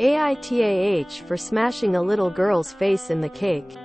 AITAH for smashing a little girl's face in the cake.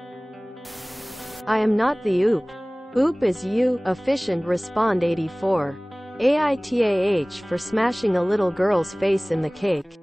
I am not the OOP. OOP is you, efficient respond 84. AITAH for smashing a little girl's face in the cake.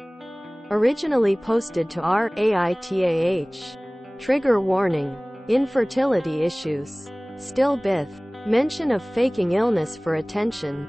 Originally posted to R AITAH. Trigger warning. Infertility issues. Stillbirth. Mention of faking illness for attention.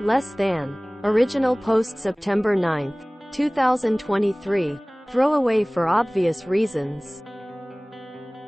Less than. Original post September 9, 2023. Throwaway for obvious reasons.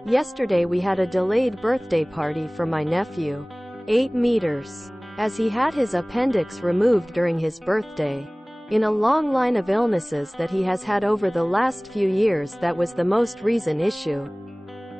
Yesterday we had a delayed birthday party for my nephew. 8 meters as he had his appendix removed during his birthday. In a long line of illnesses that he has had over the last few years that was the most recent issue.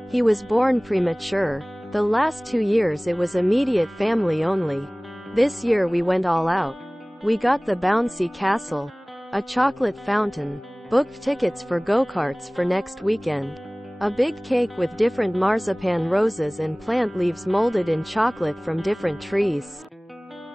He was born premature. The last two years it was immediate family only. This year we went all out. We got the bouncy castle, a chocolate fountain, booked tickets for go-karts for next weekend, a big cake with different marzipan roses and plant leaves molded in chocolate from different trees.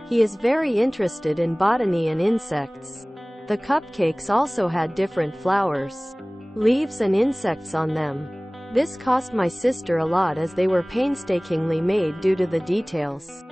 He is very interested in botany and insects. The cupcakes also had different flowers, leaves and insects on them. This cost my sister a lot as they were painstakingly made due to the details.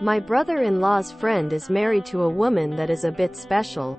My brother-in-law's friend is married to a woman that is a bit special.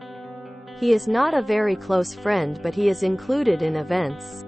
He is not a very close friend but he is included in events.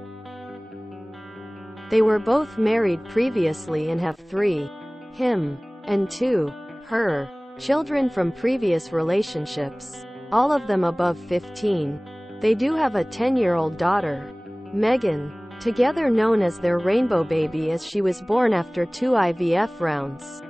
They were both married previously and have three, him, and two, her. Children from previous relationships. All of them above 15. They do have a 10-year-old daughter. Megan. Together known as their rainbow baby as she was born after two IVF rounds.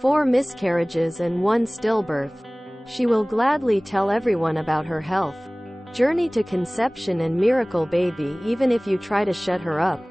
Four miscarriages and one stillbirth. She will gladly tell everyone about her health. Journey to conception and miracle baby even if you try to shut her up.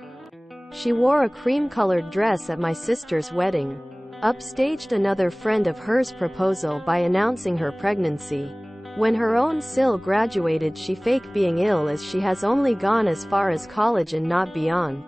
She wore a cream-colored dress at my sister's wedding upstaged another friend of hers proposal by announcing her pregnancy. When her own Sil graduated she faked being ill as she has only gone as far as college and not beyond.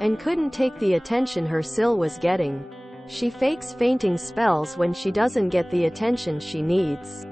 And couldn't take the attention her Sil was getting. She fakes fainting spells when she doesn't get the attention she needs.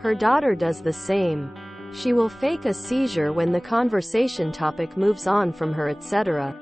Her daughter does the same. She will fake a seizure when the conversation topic moves on from her etc.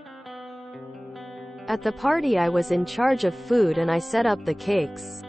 At the party I was in charge of food and I set up the cakes,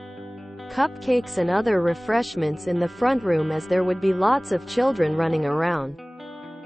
cupcakes and other refreshments in the front room as there would be lots of children running around.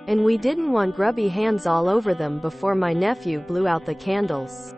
And we didn't want grubby hands all over them before my nephew blew out the candles.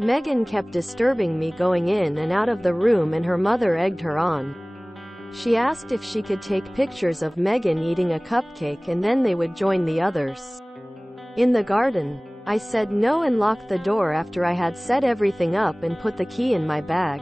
Megan kept disturbing me going in and out of the room and her mother egged her on. She asked if she could take pictures of Megan eating a cupcake and then they would join the others. In the garden, I said no and locked the door after I had set everything up and put the key in my bag.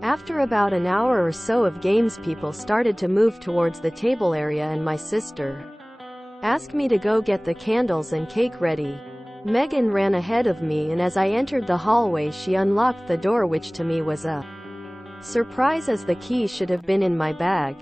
After about an hour or so of games people started to move towards the table area and my sister asked me to go get the candles and cake ready. Megan ran ahead of me and as I entered the hallway she unlocked the door which to me was a surprise as the key should have been in my bag.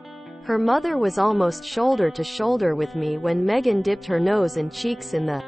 Her mother was almost shoulder to shoulder with me when Megan dipped her nose and cheeks in the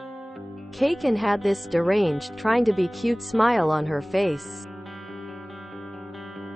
cake and had this deranged, trying to be cute smile on her face.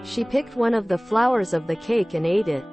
She picked one of the flowers of the cake and ate it.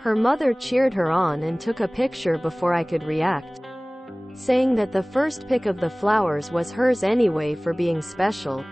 Her mother cheered her on and took a picture before I could react, saying that the first pick of the flowers was hers anyway for being special.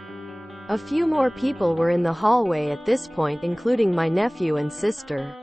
A few more people were in the hallway at this point including my nephew and sister.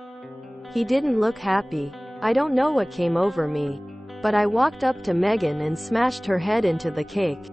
He didn't look happy. I don't know what came over me. But I walked up to Megan and smashed her head into the cake.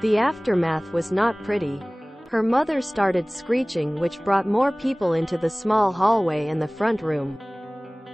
The aftermath was not pretty. Her mother started screeching which brought more people into the small hallway and the front room.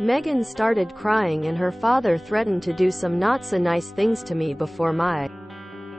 Megan started crying and her father threatened to do some not so nice things to me before my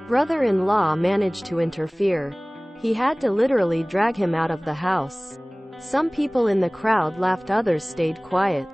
brother-in-law managed to interfere. He had to literally drag him out of the house. Some people in the crowd laughed others stayed quiet.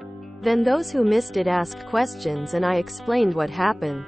Then those who missed it asked questions and I explained what happened.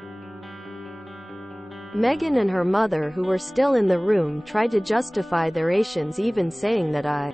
Megan and her mother who were still in the room tried to justify their actions even saying that I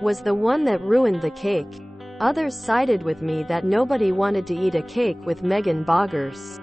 was the one that ruined the cake. Others sided with me that nobody wanted to eat a cake with Megan Boggers.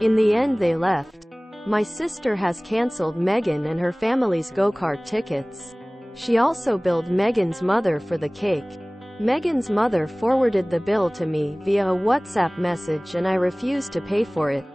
In the end they left. My sister has cancelled Megan and her family's go-kart tickets. She also billed Megan's mother for the cake. Megan's mother forwarded the bill to me via a WhatsApp message and I refused to pay for it.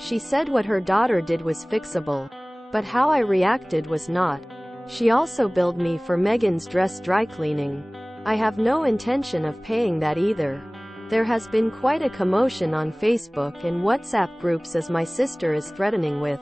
She said what her daughter did was fixable. But how I reacted was not. She also billed me for Megan's dress dry cleaning. I have no intention of paying that either. There has been quite a commotion on Facebook and WhatsApp groups as my sister is threatening with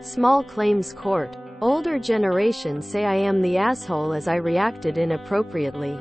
small claims court. Older generations say I am the asshole as I reacted inappropriately.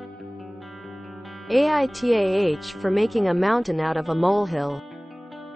AITAH for making a mountain out of a molehill.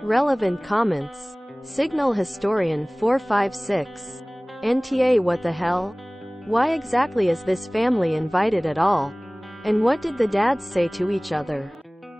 Relevant comments. Signal Historian 456. NTA What the hell? Why exactly is this family invited at all? And what did the dads say to each other?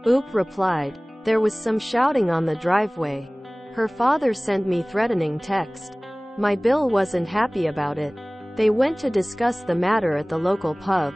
Oop replied. There was some shouting on the driveway. Her father sent me threatening text. My bill wasn't happy about it. They went to discuss the matter at the local pub.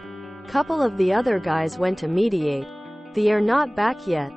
Couple of the other guys went to mediate. They are not back yet.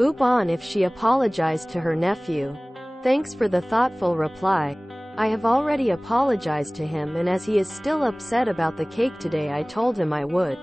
Oop on if she apologized to her nephew. Thanks for the thoughtful reply. I have already apologized to him and as he is still upset about the cake today I told him I would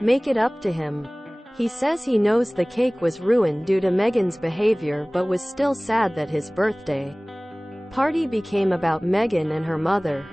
make it up to him. He says he knows the cake was ruined due to Megan's behavior but was still sad that his birthday party became about Megan and her mother.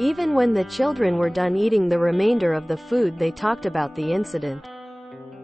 Even when the children were done eating the remainder of the food they talked about the incident.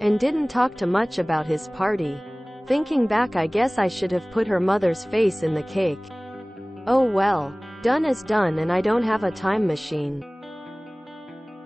And didn't talk too much about his party. Thinking back I guess I should have put her mother's face in the cake. Oh well. Done is done and I don't have a time machine.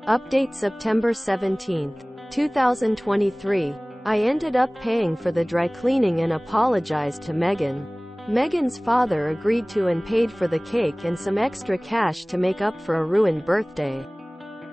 Update September 17, 2023. I ended up paying for the dry cleaning and apologized to Megan. Megan's father agreed to and paid for the cake and some extra cash to make up for a ruined birthday.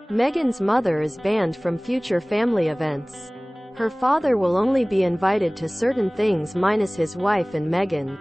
Megan's mother is banned from future family events. Her father will only be invited to certain things minus his wife and Megan.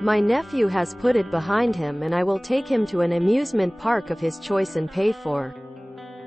My nephew has put it behind him and I will take him to an amusement park of his choice and pay for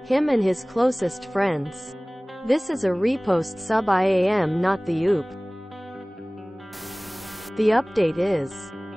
him and his closest friends. This is a repost sub IAM not the OOP. The update is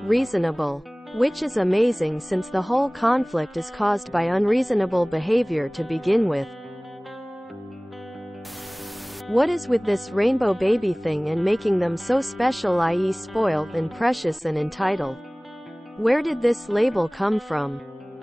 reasonable, which is amazing since the whole conflict is caused by unreasonable behavior to begin with. What is with this rainbow baby thing and making them so special i.e. spoiled and precious and entitled? Where did this label come from?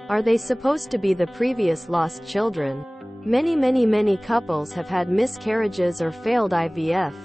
Are they supposed to be the previous lost children? Many many many couples have had miscarriages or failed IVF.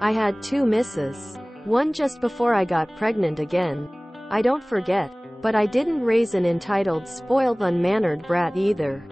I had two misses. One just before I got pregnant again. I don't forget. But I didn't raise an entitled, spoiled, unmannered brat either.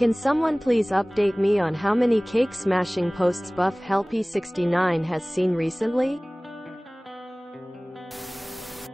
Can someone please update me on how many cake smashing posts Buff Helpy69 has seen recently?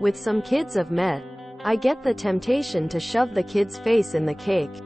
With some kids I've met, I get the temptation to shove the kid's face in the cake.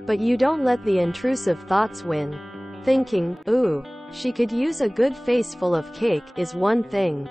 But you don't let the intrusive thoughts win. Thinking, ooh, she could use a good face full of cake, is one thing.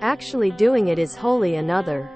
Actually doing it is wholly another.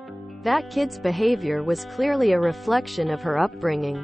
That kid's behavior was clearly a reflection of her upbringing.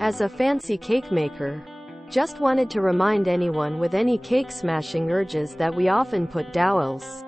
As a fancy cake maker, just wanted to remind anyone with any cake smashing urges that we often put dowels,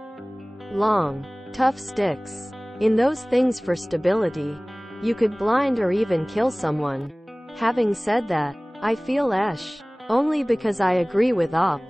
long, tough sticks, in those things for stability. You could blind or even kill someone. Having said that, I feel Esh. Only because I agree with Op.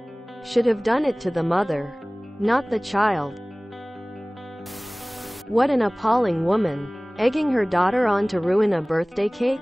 Should have done it to the mother. Not the child. What an appalling woman. Egging her daughter on to ruin a birthday cake?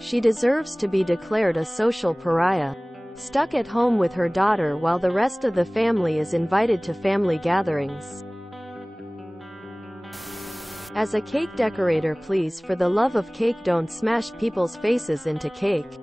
She deserves to be declared a social pariah. Stuck at home with her daughter while the rest of the family is invited to family gatherings. As a cake decorator please for the love of cake don't smash people's faces into cake.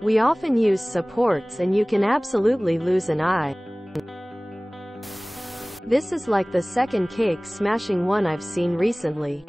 We often use supports and you can absolutely lose an eye. This is like the second cake smashing one I've seen recently.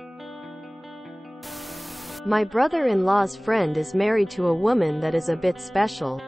My brother-in-law's friend is married to a woman that is a bit special.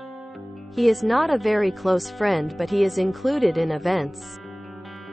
He is not a very close friend but he is included in events.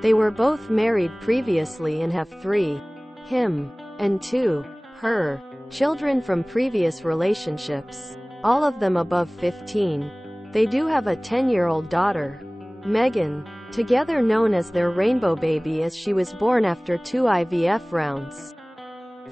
They were both married previously and have three, him, and two, her, children from previous relationships all of them above 15. They do have a 10-year-old daughter, Megan, together known as their rainbow baby as she was born after two IVF rounds.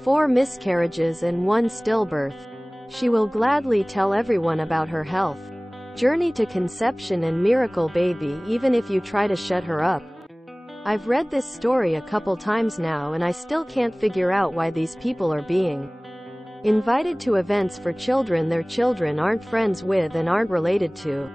Four miscarriages and one stillbirth. She will gladly tell everyone about her health. Journey to conception and miracle baby even if you try to shut her up. I've read this story a couple times now and I still can't figure out why these people are being invited to events for children their children aren't friends with and aren't related to.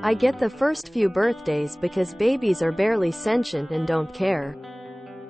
I get the first few birthdays because babies are barely sentient and don't care.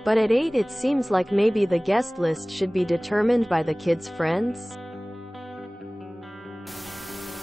But at 8 it seems like maybe the guest list should be determined by the kid's friends?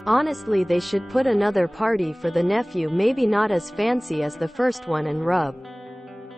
Honestly they should put another party for the nephew maybe not as fancy as the first one and rub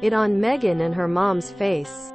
it on Megan and her mom's face.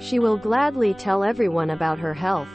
She will gladly tell everyone about her health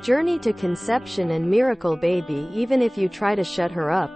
journey to conception and miracle baby even if you try to shut her up.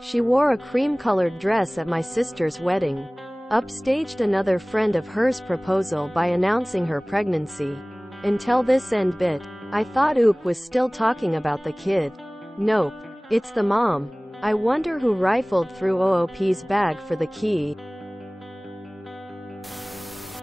She wore a cream-colored dress at my sister's wedding. Upstaged another friend of hers proposal by announcing her pregnancy. Until this end bit, I thought Oop was still talking about the kid. Nope. It's the mom. I wonder who rifled through OOP's bag for the key.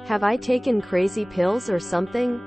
Have I taken crazy pills or something?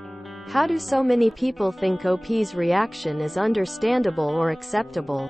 How do so many people think OP's reaction is understandable or acceptable?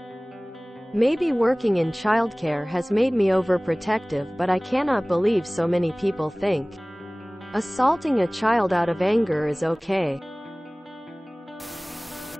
Maybe working in childcare has made me overprotective but I cannot believe so many people think assaulting a child out of anger is okay.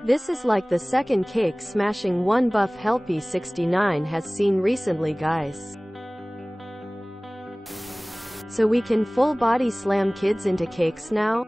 This is like the second cake smashing one buff Helpy 69 has seen recently guys. So we can full body slam kids into cakes now?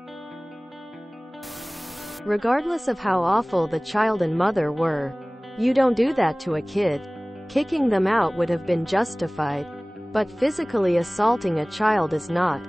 regardless of how awful the child and mother were. You don't do that to a kid. Kicking them out would have been justified. But physically assaulting a child is not.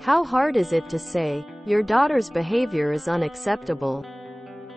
How hard is it to say, your daughter's behavior is unacceptable?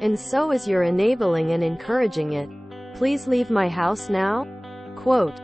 And so is your enabling and encouraging it. Please leave my house now? Quote.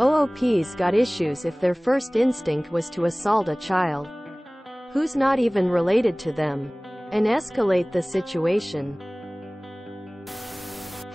OOPs got issues if their first instinct was to assault a child who's not even related to them, and escalate the situation.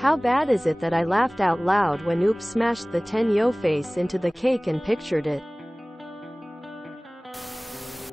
How bad is it that I laughed out loud when Oop smashed the 10 yo face into the cake and pictured it?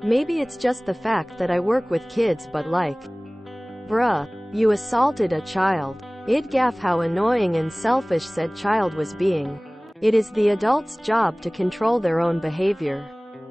Maybe it's just the fact that I work with kids but like, bruh, you assaulted a child. It gaff how annoying and selfish said child was being. It is the adult's job to control their own behavior.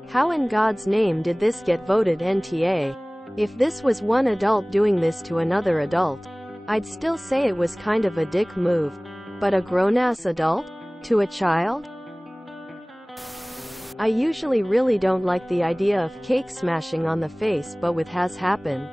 How in God's name did this get voted NTA? If this was one adult doing this to another adult, I'd still say it was kind of a dick move. But a grown-ass adult? To a child? I usually really don't like the idea of cake smashing on the face but with has happened.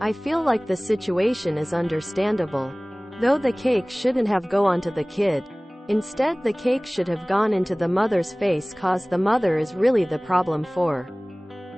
I feel like the situation is understandable. Though the cake shouldn't have go onto the kid, Instead the cake should have gone into the mother's face cause the mother is really the problem for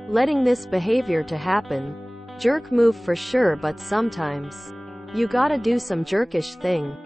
letting this behavior to happen. Jerk move for sure but sometimes you gotta do some jerkish thing.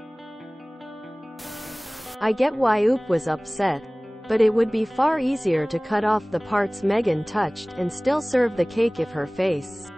I get why Oop was upset, but it would be far easier to cut off the parts Megan touched and still serve the cake if her face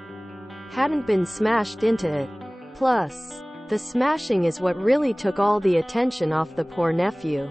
hadn't been smashed into it. Plus, the smashing is what really took all the attention off the poor nephew.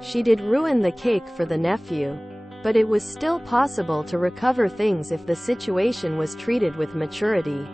She did ruin the cake for the nephew. But it was still possible to recover things if the situation was treated with maturity.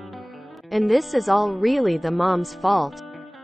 And this is all really the mom's fault.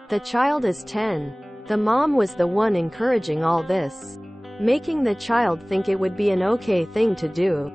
The child is 10. The mom was the one encouraging all this. Making the child think it would be an okay thing to do.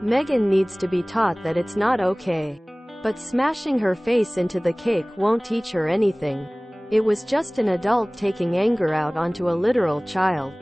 Megan needs to be taught that it's not okay. But smashing her face into the cake won't teach her anything. It was just an adult taking anger out onto a literal child.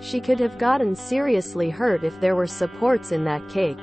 She could have gotten seriously hurt if there were supports in that cake.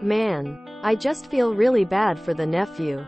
Man. I just feel really bad for the nephew.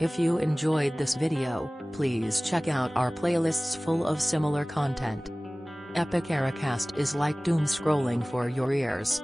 If you enjoyed this video, please check out our playlists full of similar content. Epicaricast is like doom scrolling for your ears.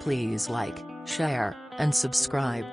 Please like, share, and subscribe.